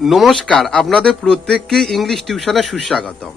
নমস্কার, আপনাদের প্রত্যেককে ইংলিশ টিউশনে সুস্বাগতম।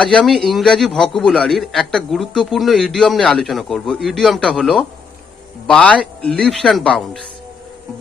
আজ আমি ইংরাজি ভকুবুলারির একটা গুরুত্বপূর্ণ ইডিয়ম নিয়ে আলোচনা করব। ইডিয়মটা হলো by leaps and bounds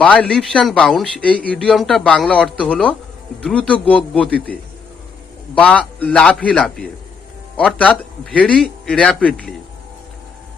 by leaps and bounds এই ইডিয়মটা বাংলা অর্থ হলো, দ্রুত গতিতে বা লাফিয়ে লাফিয়ে, অর্থাৎ ভেরি র্যাপিডলি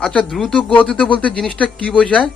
আচ্ছা দ্রুত গতিতে বলতে জিনিসটা কি বোঝায়?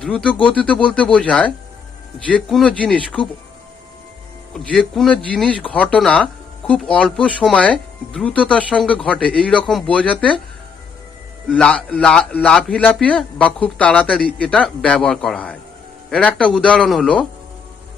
দ্রুত গতিতে বলতে বোঝায় যে কোনো জিনিস খুব যে কোনো জিনিস, ঘটনা খুব অল্প সময়ে দ্রুততার সঙ্গে ঘটে। এই রকম বোঝাতে লা- লা- লাফিয়ে বা খুব তাড়াতাড়ি এটা ব্যবহার করা হয়। এর একটা উদাহরণ হলো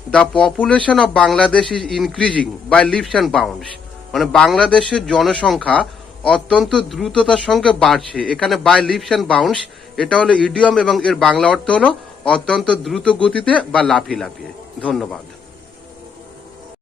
the population of Bangladesh is increasing by leaps and bounds মানে বাংলাদেশের জনসংখ্যা অত্যন্ত দ্রুততার সঙ্গে বাড়ছে। এখানে বাই লিপস অ্যান্ড বাউন্ডস এটা হলো ইডিয়ম এবং এর বাংলা অর্থ হলো অত্যন্ত দ্রুত গতিতে বা লাফিয়ে লাফিয়ে। ধন্যবাদ।